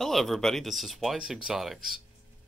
Hello everybody, this is Wise Exotics.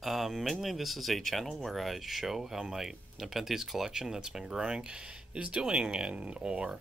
Um, mainly this is a channel where I show how my Nepenthes collection that's been growing is doing and or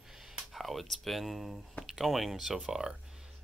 how it's been going so far.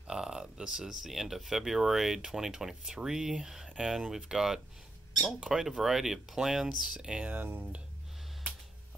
Uh, this is the end of February 2023 and we've got well, quite a variety of plants and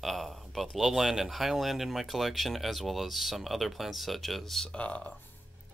uh, both lowland and highland in my collection as well as some other plants such as uh,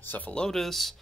cephalotus,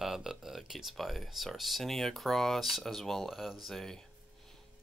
uh, the uh, by Sarracenia cross, as well as a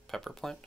pepper plant.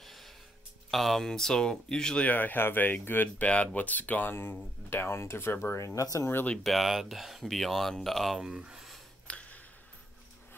Um, so usually I have a good, bad, what's gone down through February. Nothing really bad beyond. Um,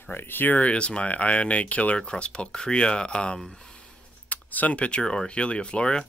right here is my Ionate Killer cross Pulchria um, Sun Pitcher or Heliamphora.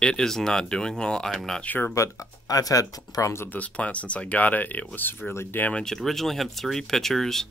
It is not doing well. I'm not sure, but I've had problems with this plant since I got it. It was severely damaged. It originally had three pitchers.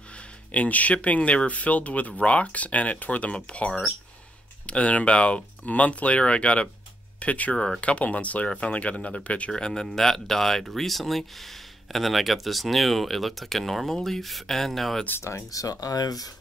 In shipping, they were filled with rocks and it tore them apart. And then about a month later, I got a pitcher, or a couple months later, I finally got another pitcher, and then that died recently. And then I got this new, it looked like a normal leaf, and now it's dying. So I've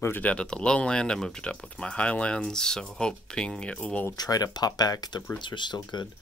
moved it out of the lowland, I moved it up with my highlands, so hoping it will try to pop back. The roots are still good.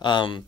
Um,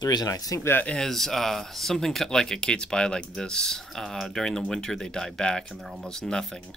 the reason I think that is uh, something like a catesbaei like this. Uh, during the winter, they die back and they're almost nothing.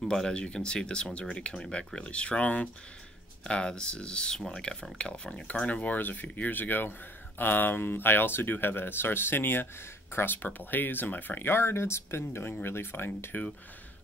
But as you can see, this one's already coming back really strong. Uh, this is one I got from California Carnivores a few years ago. Um, I also do have a Sarracenia Cross Purple Haze in my front yard. It's been doing really fine too,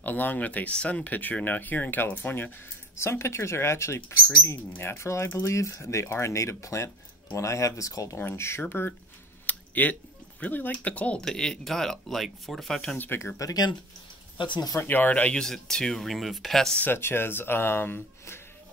along with a sun pitcher. Now, here in California, sun pitchers are actually pretty natural, I believe. They are a native plant the one I have is called Orange Sherbert. It really liked the cold. It got like four to five times bigger. But again, that's in the front yard. I use it to remove pests such as um,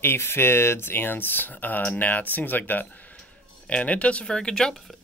aphids, ants, uh, gnats, things like that. And it does a very good job of it.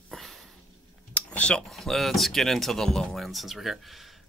So let's get into the lowland since we're here.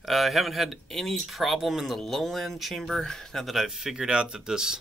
Uh, I haven't had any problem in the lowland chamber now that I've figured out that this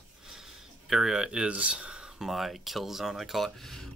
area is my kill zone, I call it.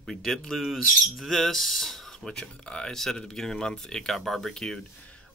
We did lose this, which I said at the beginning of the month, it got barbecued.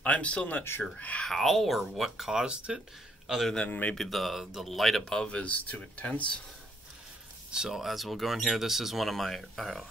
I'm still not sure how or what caused it, other than maybe the, the light above is too intense. So as we'll go in here, this is one of my uh,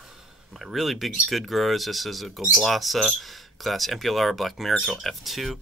my really big good growers. This is a Globosa class Ampullaria Black Miracle F2.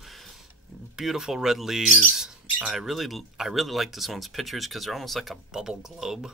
Beautiful red leaves. I really I really like this one's pictures because they're almost like a bubble globe.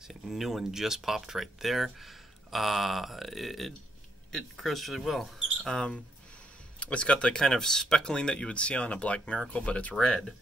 See, new one just popped right there. Uh, it, it grows really well. Um, it's got the kind of speckling that you would see on a Black Miracle, but it's red,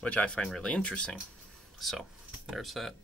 which I find really interesting. So, there's that.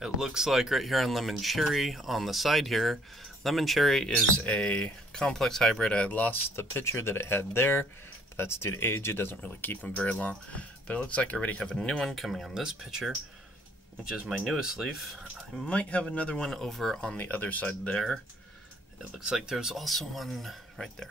It looks like right here on Lemon Cherry, on the side here, Lemon Cherry is a complex hybrid. I lost the picture that it had there. That's due to age. It doesn't really keep them very long. But it looks like I already have a new one coming on this picture which is my newest leaf. I might have another one over on the other side there. It looks like there's also one right there.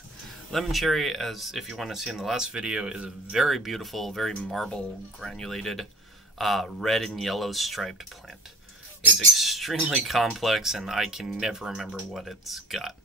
Lemon cherry, as if you want to see in the last video, is a very beautiful, very marble granulated uh, red and yellow striped plant. It's extremely complex and I can never remember what it's got.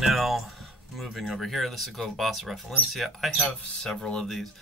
Now, moving over here, this is Globosa rafflesiana. I have several of these.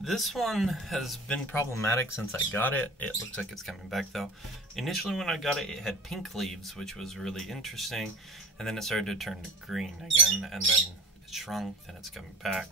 This one has been problematic since I got it. It looks like it's coming back though. Initially when I got it, it had pink leaves, which was really interesting. And then it started to turn to green again, and then it shrunk, then it's coming back.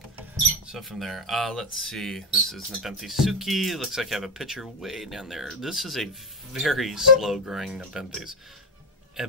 So from there, uh, let's see. This is Nepenthes Suki. Looks like I have a picture way down there. This is a very slow growing Nepenthes.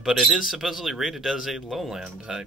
But it is supposedly rated as a lowland. I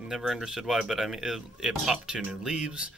never understood why, but I mean, it, it popped two new leaves.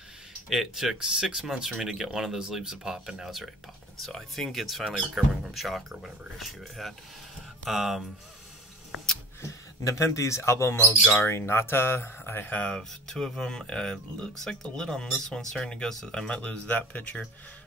It took six months for me to get one of those leaves to pop, and now it's already popping. So I think it's finally recovering from shock or whatever issue it had. Um, Nepenthes albomarginata. I have two of them. Uh, it looks like the lid on this one's starting to go, so I might lose that picture.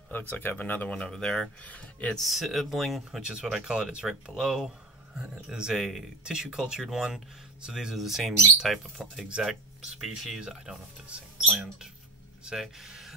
It looks like I have another one over there. Its sibling, which is what I call it, it's right below, is a tissue cultured one. So these are the same type of exact species. I don't know if it's the same plant say.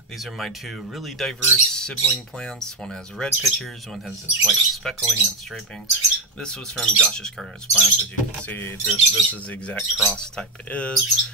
These are my two really diverse sibling plants. One has red pitchers, one has this white speckling and striping. This was from Josh's Carter's plants, as you can see. This, this is the exact cross type it is.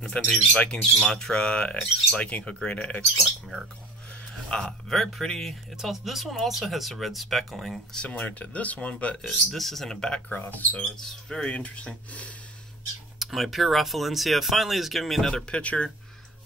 Nepenthes Viking Sumatra X Viking Hookeriana X Black Miracle. Uh, very pretty. It's also this one also has a red speckling, similar to this one, but it, this isn't a back cross, so it's very interesting. My pure Rafflesia finally is giving me another picture.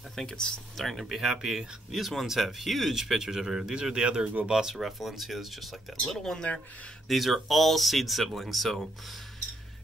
I think it's starting to be happy. These ones have huge pictures of her. These are the other Globosa Rafflesias, just like that little one there. These are all seed siblings, so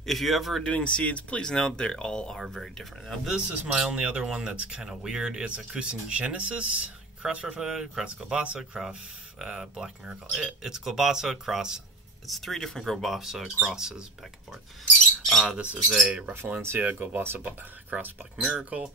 if you ever are doing seeds, please note they all are very different. Now, this is my only other one that's kind of weird. It's a Cousin Genesis cross cross Globosa, cross uh, Black Miracle. It, it's Globosa cross. It's three different Globosa crosses back and forth. Uh, this is a Rafflesia Globosa cross Black Miracle.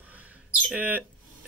It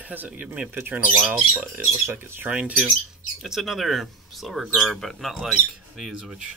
hasn't given me a picture in a while, but it looks like it's trying to. It's another slower grower, but not like these, which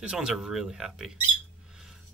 these ones are really happy.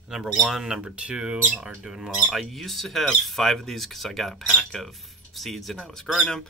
Number one, number two are doing well. I used to have five of these because I got a pack of seeds and I was growing them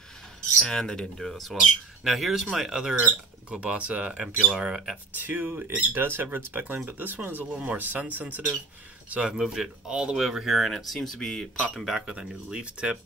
and they didn't do it as well. Now here's my other Globosa Ampullare F2. It does have red speckling, but this one is a little more sun sensitive. So I've moved it all the way over here, and it seems to be popping back with a new leaf tip.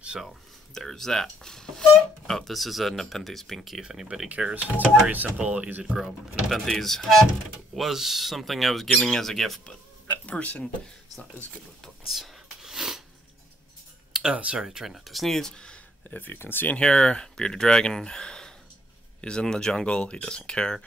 So there's that. Oh, this is a Nepenthes Pinky, if anybody cares. It's a very simple, easy to grow. Nepenthes was something I was giving as a gift, but that person is not as good with plants. Oh, uh, sorry, try not to sneeze. If you can see in here, bearded dragon. He's in the jungle. He doesn't care.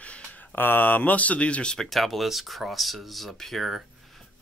Uh, most of these are spectabilis crosses up here.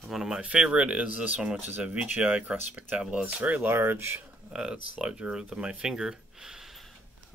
One of my favorite is this one, which is a Veitchii cross spectabilis. Very large. Uh, it's larger than my finger.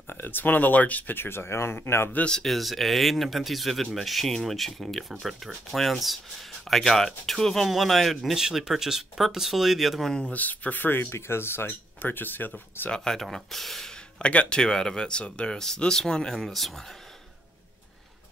Uh, it's one of the largest pictures I own. Now, this is a Nepenthes Vivid Machine, which you can get from Predatory Plants. I got two of them. One I initially purchased purposefully. The other one was for free because I purchase the other one. So I don't know. I got two out of it. So there's this one and this one.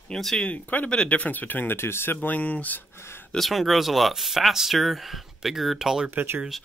You can see quite a bit of difference between the two siblings. This one grows a lot faster, bigger, taller pitchers,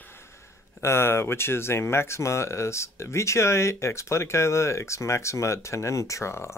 uh, which is a Maxima S Veitchii ex Platychila ex Maxima tenentra.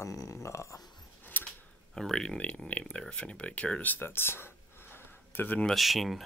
I'm reading the name there if anybody cares. That's Vivid Machine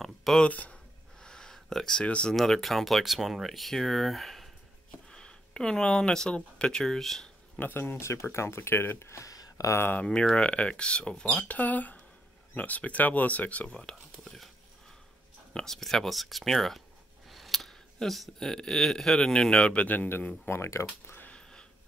on both. Let's see, this is another complex one right here. Doing well, nice little pictures. Nothing super complicated. Uh, Mira X Ovata? No, Spectabilis X Ovata, I believe. No, Spectabilis X Mira. It, it had a new node, but then didn't want to go.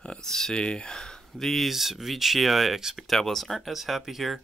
Let's see. These Veitchii X aren't as happy here.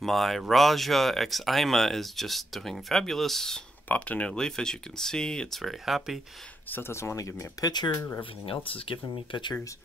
My Rajah X Ima is just doing fabulous popped a new leaf as you can see. It's very happy. Still doesn't want to give me a picture. Everything else is giving me pictures.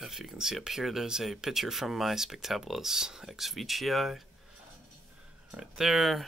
If you can see up here, there's a picture from my Spectabilis ex Veitchii. Right there.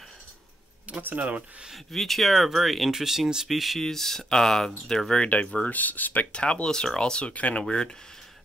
What's another one? Veitchii are a very interesting species. Uh, they're very diverse. Spectabilis are also kind of weird.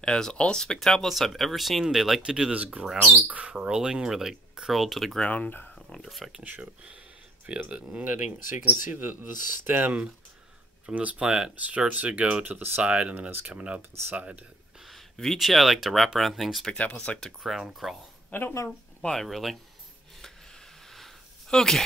As all Spectabilis I've ever seen, they like to do this ground curling where they curl to the ground. I wonder if I can show yeah, the netting. So you can see the, the stem from this plant starts to go to the side and then is coming up the side. Veitchii, I like to wrap around things. Spectabilis like to crown crawl. I don't know why, really. Okay.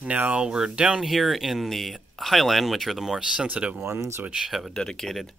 Now we're down here in the highland, which are the more sensitive ones, which have a dedicated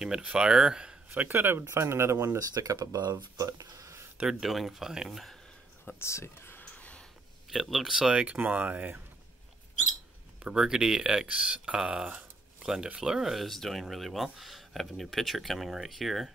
humidifier. If I could, I would find another one to stick up above, but they're doing fine. Let's see it looks like my Burgundy X uh, Glendiflora is doing really well. I have a new picture coming right here.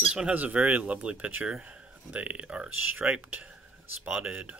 This one has a very lovely picture. They are striped, spotted.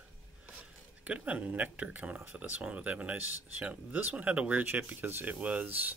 Good amount of nectar coming off of this one, but they have a nice. You know, this one had a weird shape because it was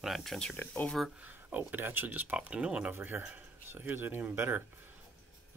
when I transferred it over. Oh, it actually just popped a new one over here. So here's an even better,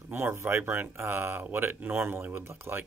more vibrant, uh, what it normally would look like.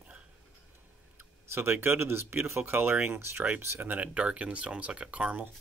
So they go to this beautiful coloring, stripes, and then it darkens to almost like a caramel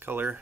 color.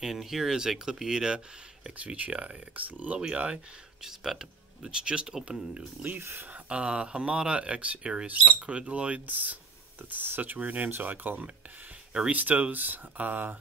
And here is a Clypeata ex Lowii, which is about to, it's just opened a new leaf. Uh, Hamata ex Aristolochioides, that's such a weird name, so I call them Aristos. Uh,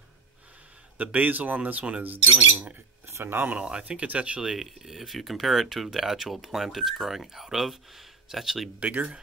the basal on this one is doing phenomenal. I think it's actually, if you compare it to the actual plant it's growing out of, it's actually bigger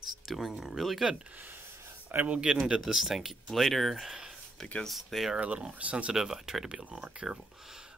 it's doing really good. I will get into this tank later because they are a little more sensitive. I try to be a little more careful.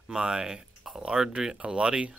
My Alardri, Aladi,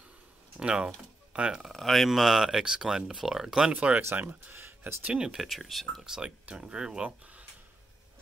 no, I, I'm uh, ex Glandiflora. Glandiflora ex Ima has two new pictures. It looks like doing very well.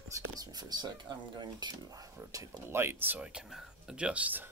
Excuse me for a sec. I'm going to rotate the light so I can adjust.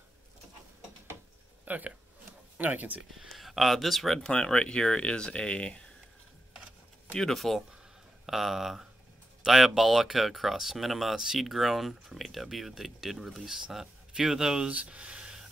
Okay, now I can see. Uh, this red plant right here is a beautiful uh, Diabolica cross minima seed grown from AW. They did release that. A few of those.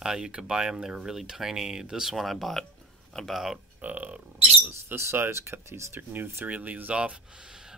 Uh, you could buy them. They were really tiny. This one I bought about uh, was this size. Cut these th new three leaves off.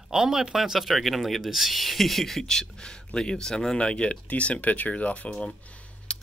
All my plants after I get them, they get these huge leaves, and then I get decent pictures off of them.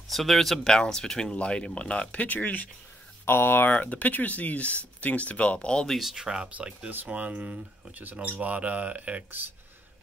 So there's a balance between light and whatnot. Pictures are the pictures these things develop. All these traps, like this one, which is an Ovata X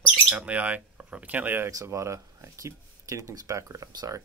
Robcantleyi, or Robcantleyi X Ovata. I keep getting things backward. I'm sorry.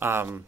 Um,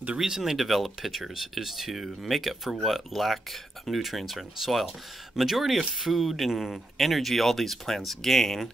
the reason they develop pitchers is to make up for what lack of nutrients are in the soil. Majority of food and energy all these plants gain.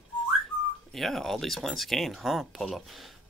Yeah, all these plants gain, huh, Polo?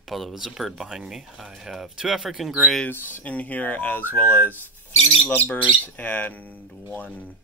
Polo is a bird behind me. I have two African greys in here, as well as three lovebirds and one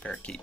parakeet.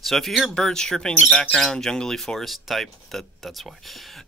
So if you hear birds chirping in the background, jungly forest type, that that's why.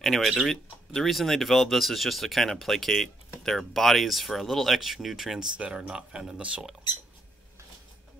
Anyway, the re the reason they developed this is just to kind of placate their bodies for a little extra nutrients that are not found in the soil.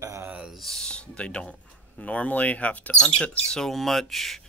As they don't normally have to hunt it so much.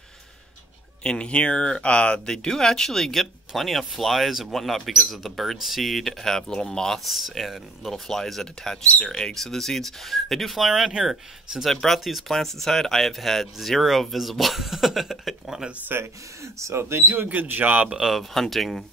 In here, uh, they do actually get plenty of flies and whatnot because of the bird seed have little moths and little flies that attach their eggs to the seeds. They do fly around here. Since I brought these plants inside, I have had zero visible, I want to say. So they do a good job of hunting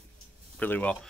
really well.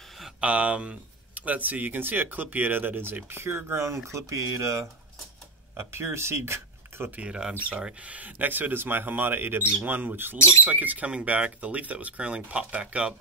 Um, let's see, you can see a Clypeata that is a pure grown Clypeata, a pure seed Clypeata, I'm sorry. Next to it is my Hamata AW1, which looks like it's coming back. The leaf that was curling popped back up.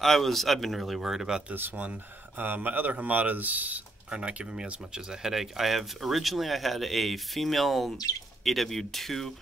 I was, I've been really worried about this one. Uh, my other Hamatas are not giving me as much as a headache. I have, originally I had a female AW2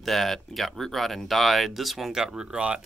that got root rot and died. This one got root rot.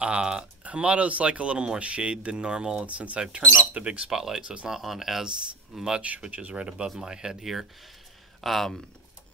Uh, Hamata's like a little more shade than normal since I've turned off the big spotlight so it's not on as much, which is right above my head here. Um,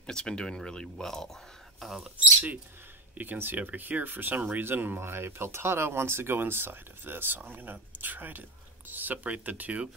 it's been doing really well. Uh, let's see. You can see over here, for some reason, my Peltata wants to go inside of this. So I'm going to try to separate the two.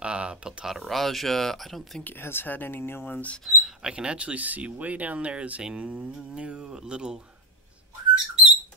Uh, Peltata Rajah, I don't think it has had any new ones. I can actually see way down there is a new little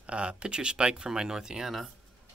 uh, pitcher spike from my Northiana.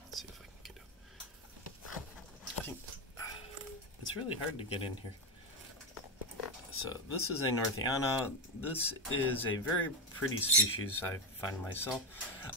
Let's see if I can get it. I think it's really hard to get in here. So this is a Northiana. This is a very pretty species I find myself.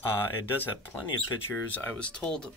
Uh, it does have plenty of pictures. I was told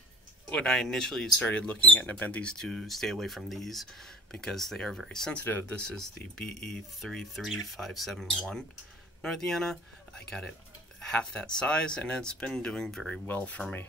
when I initially started looking at Nepenthes to stay away from these because they are very sensitive. This is the BE33571 Northiana. I got it half that size and it's been doing very well for me.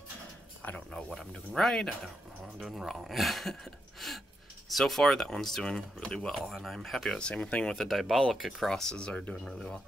I don't know what I'm doing right. I don't know what I'm doing wrong. so far that one's doing really well and I'm happy with it. Same thing with the Diabolica crosses are doing really well.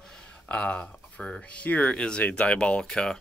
Uh, over here is a Diabolica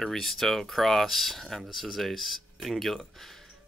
Aristo cross and this is a Singul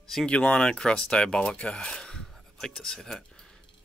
Singalana cross Diabolica. I'd like to say that.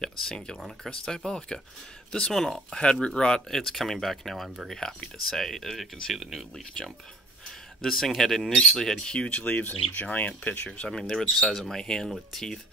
Yeah, Singalana cross Diabolica. This one had root rot. It's coming back now, I'm very happy to say. As you can see the new leaf jump. This thing had initially had huge leaves and giant pitchers. I mean, they were the size of my hand with teeth.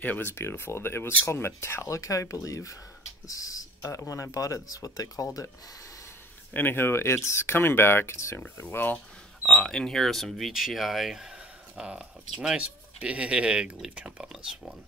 It was beautiful. It was called Metallica, I believe. This, uh, when I bought it, that's what they called it. Anywho, it's coming back. It's doing really well. Uh, in here are some Veitchii. Uh, nice big leaf jump on this one.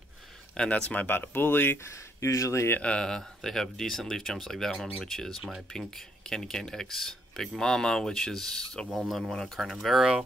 And that's my Batabuli. Usually uh, they have decent leaf jumps like that one, which is my pink Candy Cane X Big Mama, which is a well-known one of Carnivero.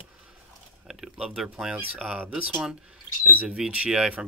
I do love their plants. Uh, this one is a Veitchii from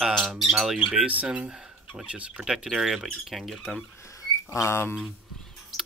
uh, Maliau Basin, which is a protected area, but you can get them. Um,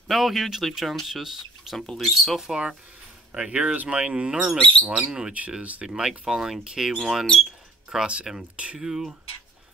no huge leaf jumps, just simple leaves so far. Right here is my enormous one, which is the Mike Falling K1 Cross M2.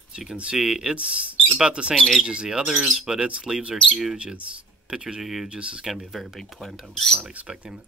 So you can see it's about the same age as the others, but its leaves are huge. It's pictures are huge. This is going to be a very big plant. I was not expecting that.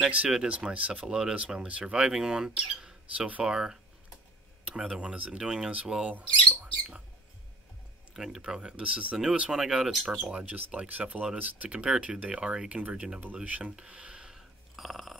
Next to it is my cephalotus, my only surviving one so far. My other one isn't doing as well, so I'm not going to probably. This is the newest one I got. It's purple. I just like cephalotus. To compare to, they are a convergent evolution. Uh,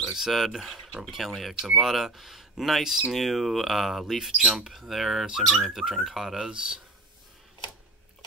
as I said, Robicalia excavata. Nice new uh, leaf jump there. Same thing with the truncatas.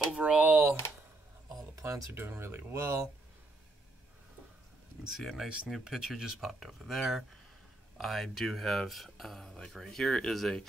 Overall, all the plants are doing really well. You can see a nice new picture just popped over there. I do have, uh, like right here, is a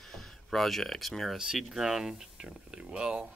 Rajah Ex Mira seed ground, doing really well.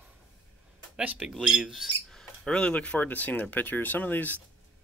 Nice big leaves. I really look forward to seeing their pictures. Some of these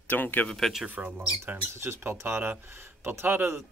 don't give a picture for a long time. It's just Peltata. Peltata,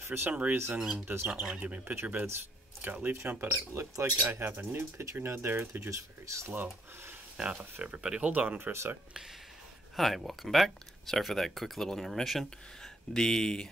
for some reason, does not want to give me picture beds. It's got leaf jump, but it looked like I have a new picture node there. They're just very slow. Now, if everybody hold on for a sec. Hi, welcome back. Sorry for that quick little intermission. The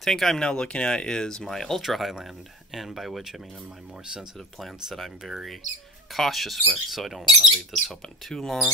tank I'm now looking at is my Ultra Highland, and by which I mean my more sensitive plants that I'm very cautious with, so I don't want to leave this open too long.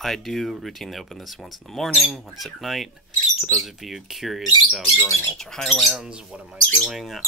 I do routinely open this once in the morning, once at night. For those of you curious about growing Ultra Highlands, what am I doing? Uh,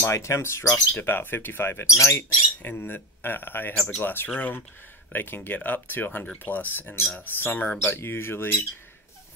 my temps drop to about 55 at night, and uh, I have a glass room. They can get up to 100 plus in the summer, but usually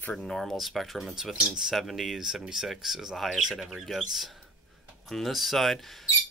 for normal spectrum, it's within 70s, 76 is the highest it ever gets on this side.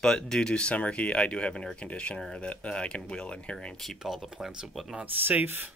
But due to summer heat, I do have an air conditioner that I can wheel in here and keep all the plants and whatnot safe.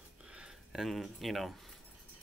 And, you know,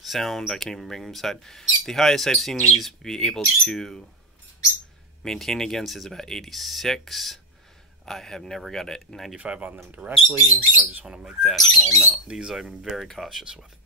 sound, I can even bring them inside. The highest I've seen these be able to maintain against is about 86. I have never got a 95 on them directly, so I just want to make that all known. These I'm very cautious with.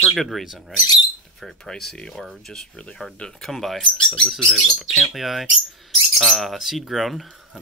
For good reason, right? They're very pricey or just really hard to come by. So this is a Robcantleyi uh, seed grown I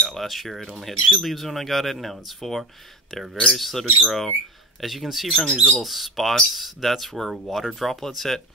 got last year. It only had two leaves when I got it, now it's four. They're very slow to grow. As you can see from these little spots, that's where water droplets hit.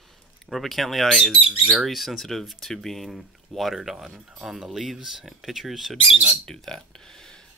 Robcantleyi is very sensitive to being watered on on the leaves and pitchers, so do not do that.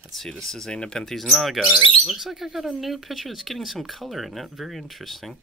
Let's see, this is a Nepenthes naga. It looks like I got a new picture that's getting some color in it. Very interesting.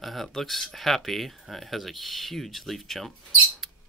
Uh, it looks happy. Uh, it has a huge leaf jump.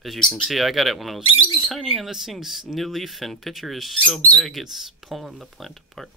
As you can see, I got it when it was really tiny, and this thing's new leaf and pitcher is so big it's pulling the plant apart.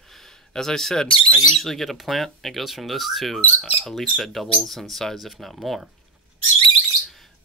As I said, I usually get a plant, it goes from this to a leaf that doubles in size, if not more.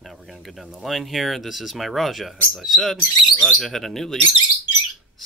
Now we're going to go down the line here. This is my Rajah. As I said, my Rajah had a new leaf,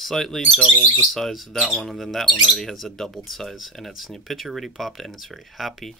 slightly doubled the size of that one, and then that one already has a doubled size, and its new pitcher already popped, and it's very happy.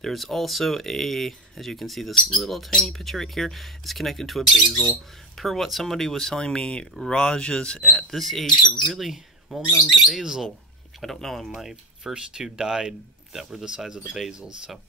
There's also a, as you can see, this little tiny pitcher right here is connected to a basal. Per what somebody was telling me, Rajahs at this age are really well known to basil. I don't know, my first two died that were the size of the basils, so,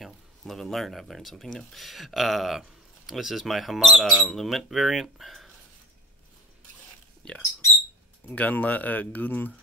you know, live and learn. I've learned something new. Uh, this is my Hamata Lumint variant. Yeah. Gunla, uh, Gun,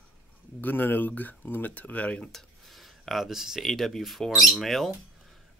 Gunanug Lumut variant. Uh, this is the AW4 male.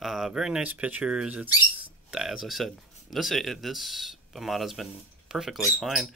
Uh, very nice pictures. It's, as I said, this this Hamata's been perfectly fine.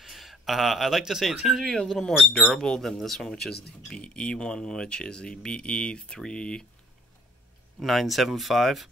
Uh, I like to say it seems to be a little more durable than this one, which is the BE one, which is the BE3975.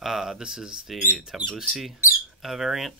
Uh, this is the Tambusi uh, variant.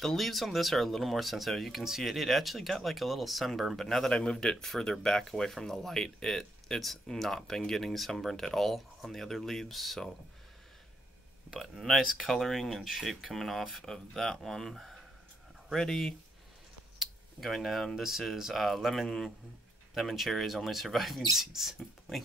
The leaves on this are a little more sensitive. You can see it. It actually got like a little sunburn, but now that I moved it further back away from the light, it it's not been getting sunburnt at all on the other leaves. So, but nice coloring and shape coming off of that one already. Going down, this is uh, lemon lemon cherries only surviving seed simply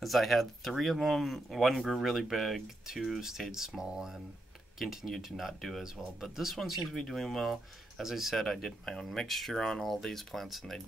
as I had three of them. One grew really big, two stayed small, and continued to not do as well. But this one seems to be doing well. As I said, I did my own mixture on all these plants, and they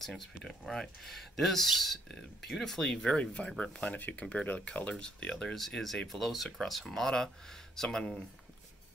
seems to be doing right. This uh, beautifully, very vibrant plant, if you compare to the colors of the others, is a Villosa Cross Hamata. Someone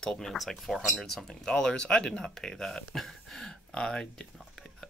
told me it's like 400 something dollars. I did not pay that. I did not pay that.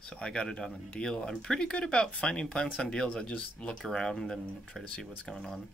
so I got it on a deal. I'm pretty good about finding plants on deals. I just look around and try to see what's going on.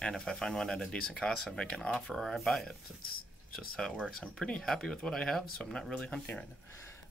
And if I find one at a decent cost, I make an offer or I buy it. That's just how it works. I'm pretty happy with what I have, so I'm not really hunting right now.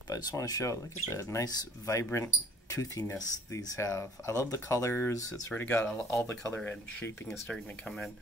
But I just want to show, look at the nice, vibrant toothiness these have. I love the colors. It's already got all, all the color and shaping is starting to come in.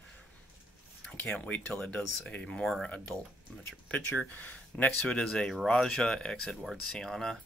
I can't wait till it does a more adult mature picture. Next to it is a Rajah X Edwardsiana.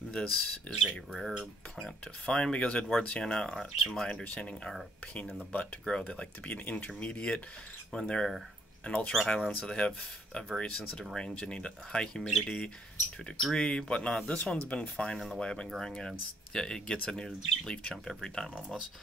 This is a rare plant to find because Edwardsiana, uh, to my understanding, are a pain in the butt to grow. They like to be an intermediate when they're an ultra highland, so they have a very sensitive range and need high humidity to a degree, whatnot. This one's been fine in the way I've been growing it. It's, yeah, it gets a new leaf jump every time almost.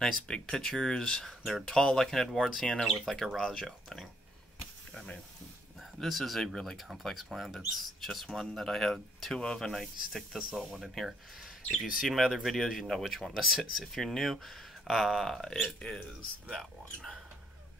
Nice big pictures. They're tall like an Edwardsiana with like a Rajah opening. I mean, this is a really complex plant. It's just one that I have two of, and I stick this little one in here. If you've seen my other videos, you know which one this is. If you're new, uh, it is that one.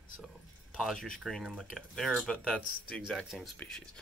So pause your screen and look at it there, but that's the exact same species.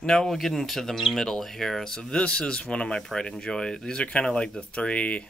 Now we'll get into the middle here. So this is one of my pride and joy. These are kind of like the three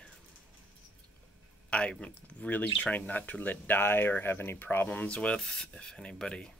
I'm really trying not to let die or have any problems with, if anybody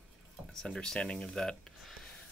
has understanding of that.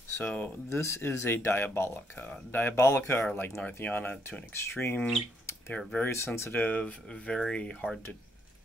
So this is a Diabolica. Diabolica are like Northiana to an extreme. They're very sensitive, very hard to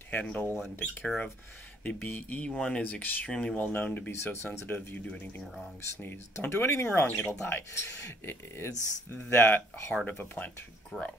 handle and take care of. The BE one is extremely well known to be so sensitive. You do anything wrong, sneeze, don't do anything wrong, it'll die. It's that hard of a plant to grow.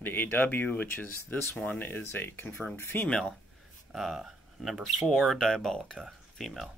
The AW, which is this one, is a confirmed female. Uh, number four, Diabolica, female.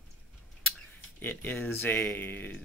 It is a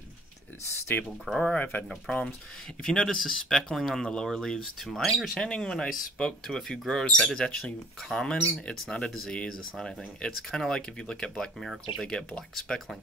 stable grower. I've had no problems. If you notice the speckling on the lower leaves, to my understanding, when I spoke to a few growers, that is actually common. It's not a disease. It's not anything. It's kind of like if you look at Black Miracle, they get black speckling.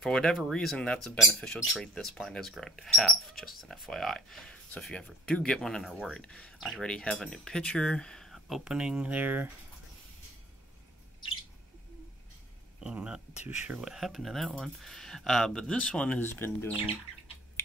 For whatever reason, that's a beneficial trait this plant has grown to have, just an FYI. So if you ever do get one and are worried, I already have a new picture opening there. I'm not too sure what happened to that one. Uh, but this one has been doing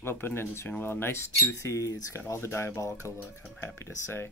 open and it's doing well. Nice toothy. It's got all the diabolical look, I'm happy to say.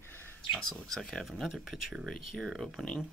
Also looks like I have another picture right here opening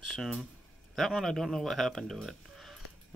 soon. That one, I don't know what happened to it.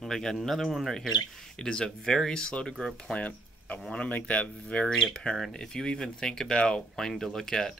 I got another one right here. It is a very slow to grow plant. I want to make that very apparent. If you even think about wanting to look at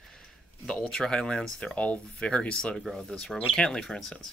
the ultra highlands, they're all very slow to grow. This Robcantleyi, for instance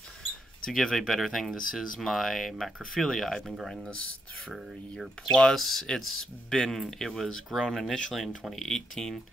to give a better thing, this is my macrophylla. I've been growing this for a year plus. It's been, it was grown initially in 2018.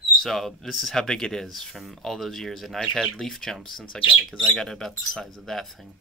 So this is how big it is from all those years. And I've had leaf jumps since I got it because I got it about the size of that thing.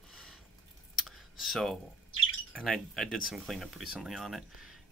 So, and I, I did some cleanup recently on it.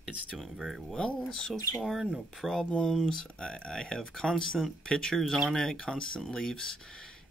It's doing very well so far, no problems. I, I have constant pictures on it, constant leaves.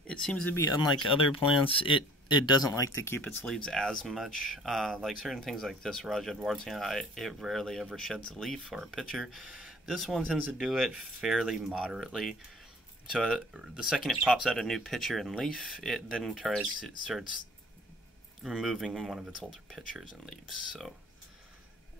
It seems to be unlike other plants. It it doesn't like to keep its leaves as much. Uh, like certain things like this Rajah it rarely ever sheds a leaf or a pitcher. This one tends to do it fairly moderately. So uh, the second it pops out a new pitcher and leaf, it then tries it starts removing one of its older pitchers and leaves. So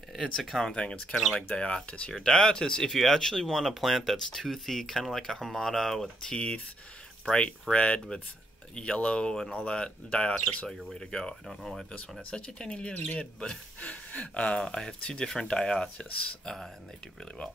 it's a common thing. It's kind of like Diatas here. Diatas, if you actually want a plant that's toothy, kind of like a Hamata with teeth, bright red with yellow and all that, Diatas are your way to go. I don't know why this one has such a tiny little lid, but uh, I have two different Diatis, uh, and they do really well.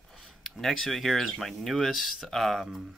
Next to it here is my newest um,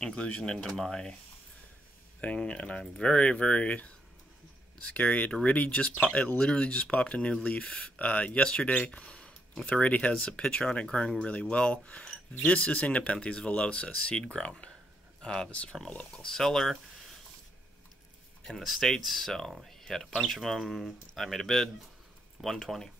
inclusion into my thing, and I'm very, very scary. It already just it literally just popped a new leaf uh, yesterday. It already has a picture on it growing really well. This is a Nepenthes villosa, seed grown. Uh, this is from a local seller in the States, so he had a bunch of them. I made a bid, 120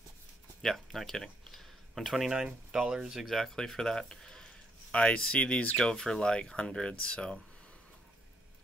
Yeah, not kidding. $129 exactly for that. I see these go for like hundreds, so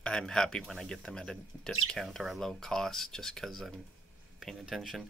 I'm happy when I get them at a discount or a low cost just because I'm paying attention.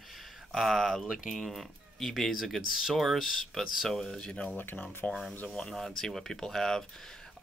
Uh, looking, eBay is a good source, but so is, you know, looking on forums and whatnot and see what people have.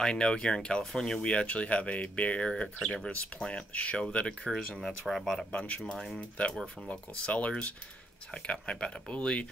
I know here in California we actually have a Bay Area carnivorous plant show that occurs, and that's where I bought a bunch of mine that were from local sellers. So I got my Batabuli,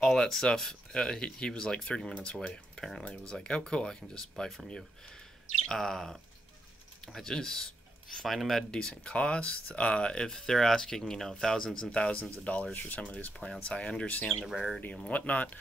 all that stuff. Uh, he, he was like 30 minutes away. Apparently, it was like, oh, cool, I can just buy from you. Uh, I just find them at a decent cost. Uh, if they're asking, you know, thousands and thousands of dollars for some of these plants, I understand the rarity and whatnot,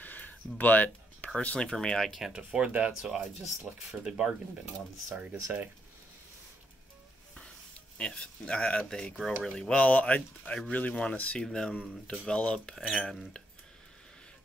but personally for me, I can't afford that, so I just look for the bargain bin ones. Sorry to say. If uh, they grow really well, I I really want to see them develop and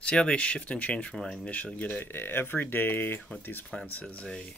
see how they shift and change from when I initially get it. Every day with these plants is a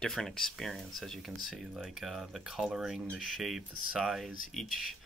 different experience, as you can see, like uh, the coloring, the shape, the size. Each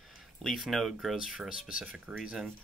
leaf node grows for a specific reason.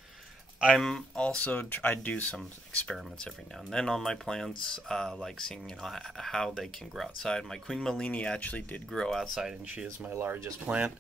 I'm also I do some experiments every now and then on my plants, uh, like seeing you know how they can grow outside. My Queen Malini actually did grow outside, and she is my largest plant.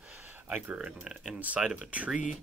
I grew in, inside of a tree,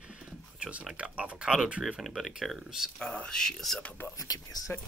which was an avocado tree. If anybody cares, uh, she is up above. Give me a sec.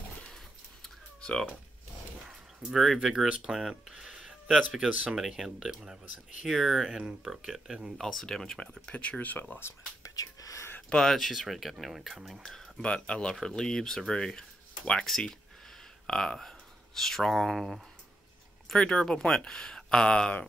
So, very vigorous plant. That's because somebody handled it when I wasn't here and broke it, and also damaged my other pictures, so I lost my. But she's already got a new one coming. But I love her leaves. They're very waxy, uh, strong, very durable plant. Uh,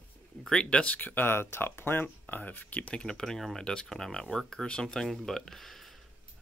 great desk uh, top plant. I keep thinking of putting her on my desk when I'm at work or something, but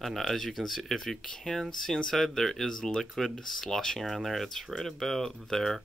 as you can see, if you can see inside, there is liquid sloshing around there. It's right about there.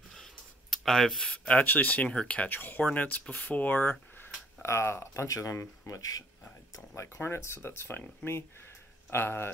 I've actually seen her catch hornets before, uh, a bunch of them, which don't like hornets, so that's fine with me. Uh,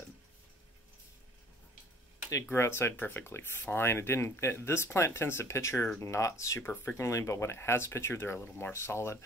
it grew outside perfectly fine. It didn't. It, this plant tends to pitcher not super frequently, but when it has pitchered, they're a little more solid.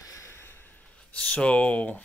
So,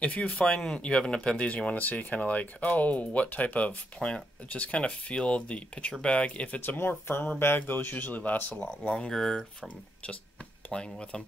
if you find you have an Nepenthes, you want to see kind of like, oh, what type of plant, just kind of feel the pitcher bag. If it's a more firmer bag, those usually last a lot longer from just playing with them.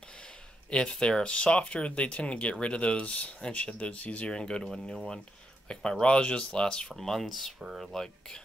If they're softer, they tend to get rid of those and shed those easier and go to a new one. Like my Rajahs last for months, for like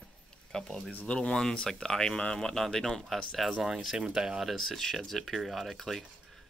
a couple of these little ones, like the Ima and whatnot, they don't last as long. Same with Diotis, it sheds it periodically,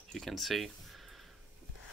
as you can see.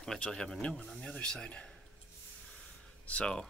I actually have a new one on the other side. So,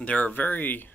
there are a very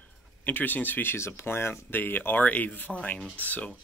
interesting species of plant. They are a vine, so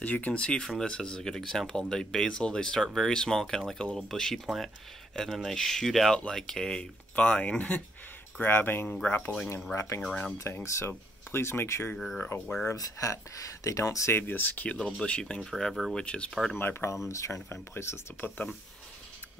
as you can see from this as a good example, they basil, they start very small, kind of like a little bushy plant, and then they shoot out like a vine, grabbing, grappling, and wrapping around things. So please make sure you're aware of that. They don't save this cute little bushy thing forever, which is part of my problem is trying to find places to put them.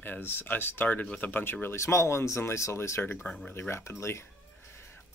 As I started with a bunch of really small ones, and they slowly started growing really rapidly.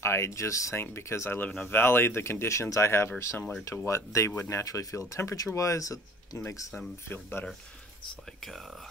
I just think because I live in a valley, the conditions I have are similar to what they would naturally feel temperature wise. It makes them feel better. It's like uh,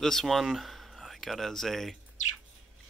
this one I got as a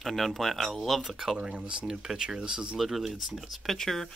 unknown plant. I love the coloring in this new picture. This is literally its newest picture.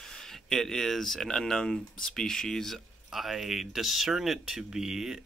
It is an unknown species. I discern it to be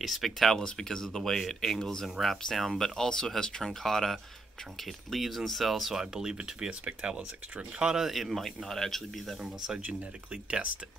a spectabilis because of the way it angles and wraps down, but also has truncata truncated leaves and cells, so I believe it to be a Spectabilis truncata. It might not actually be that unless I genetically test it.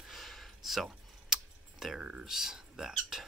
So, there's that.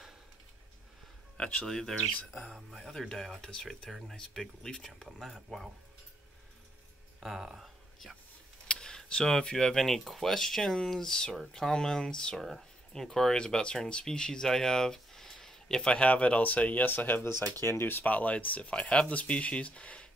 Actually, there's uh, my other Diotis right there. Nice big leaf jump on that. Wow. Uh, yeah. So if you have any questions or comments or inquiries about certain species I have, if I have it, I'll say, yes, I have this. I can do spotlights if I have the species.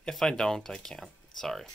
If I don't, I can't. Sorry.